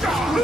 C'est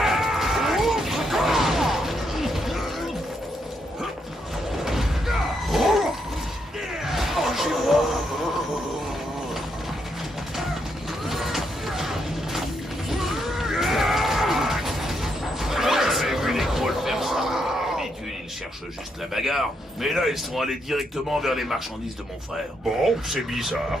juste la bagarre. Mais là, ils sont allés directement vers les marchandises de mon frère. Bon, c'est bizarre.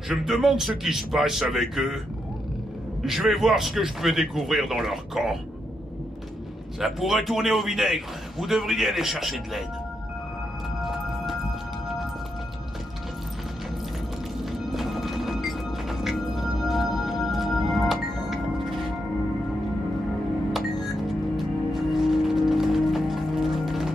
Je me demande ce qui se passe avec eux. Je vais voir ce que je peux découvrir dans leur camp. Ça pourrait tourner au vinaigre. Vous devriez aller chercher de l'aide.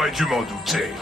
J'aurais dû m'en douter.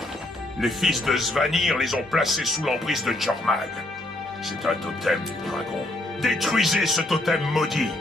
Les fils de Svanir les ont placés sous l'emprise de Jormag. C'est un totem du dragon. Détruisez ce totem maudit.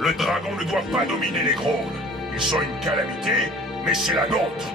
Le dragon ne doit pas dominer les Graunes. Ils sont une calamité, mais c'est la nôtre.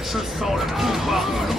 Je sens le pouvoir de.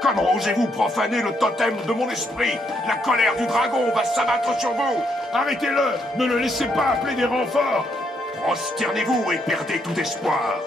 Comment osez-vous profaner le totem de mon esprit? La colère du dragon va s'abattre sur vous! Arrêtez-le! Ne le laissez pas appeler des renforts! Prosternez-vous et perdez tout espoir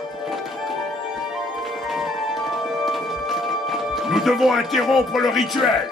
Nous devons interrompre le rituel.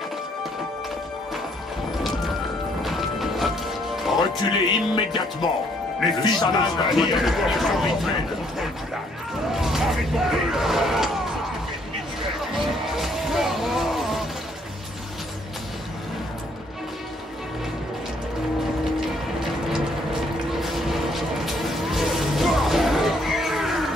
Reculez immédiatement. Les fils de sont rituel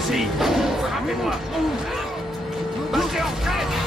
ici Frappez-moi Battez en tête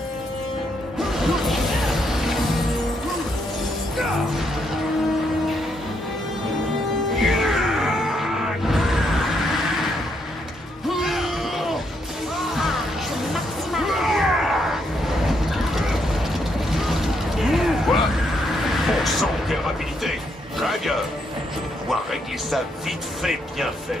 ça vite fait, bien fait.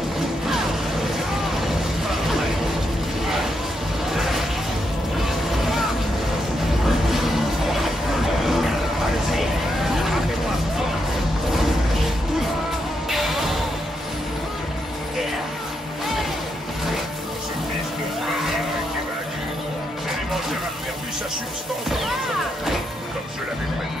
Comme je l'avais prévu.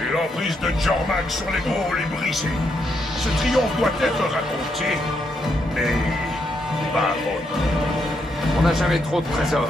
Et l'emprise de Jormag sur les gros est brisée. Ce triomphe doit être raconté, mais pas. On n'a jamais trop de trésors.